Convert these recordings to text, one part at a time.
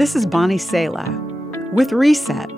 This is Bonnie Sala with Reset.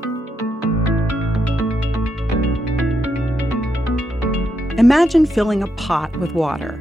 Imagine filling a pot with water.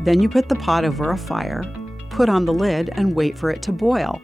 Then you put the pot over a fire, put on the lid, and wait for it to boil.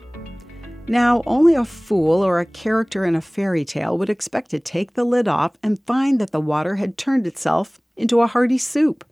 Now, only a fool or a character in a fairy tale would expect to take the lid off and find that the water had turned itself into a hearty soup.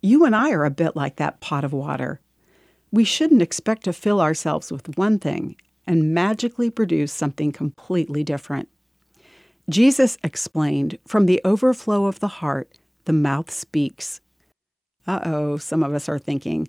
You and I are a bit like that pot of water. We shouldn't expect to fill ourselves with one thing and magically produce something completely different. Jesus explained from the overflow of the heart, the mouth speaks. Uh oh, some of us are thinking,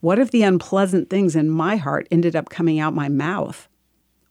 what if the unpleasant things in my heart ended up coming out my mouth?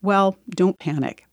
Well, don't panic.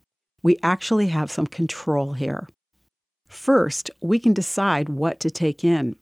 We actually have some control here. First, we can decide what to take in.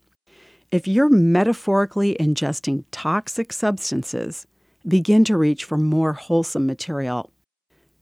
If you're metaphorically ingesting toxic substances, begin to reach for more wholesome material.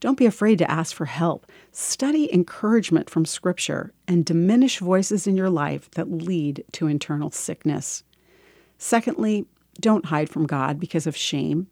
Don't be afraid to ask for help. Study encouragement from Scripture and diminish voices in your life that lead to internal sickness. Secondly, don't hide from God because of shame.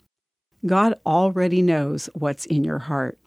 God already knows what's in your heart.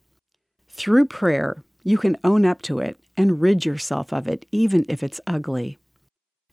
Through prayer, you can own up to it and rid yourself of it, even if it's ugly.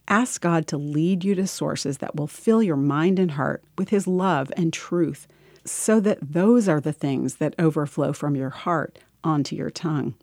Ask God to lead you to sources that will fill your mind and heart with His love and truth, so that those are the things that overflow from your heart onto your tongue.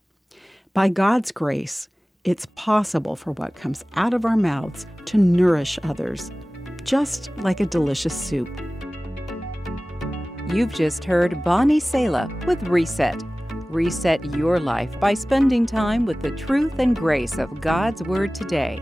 By God's grace, it's possible for what comes out of our mouths to nourish others, just like a delicious soup. You've just heard Bonnie Sala with Reset. Reset your life by spending time with the truth and grace of God's Word today.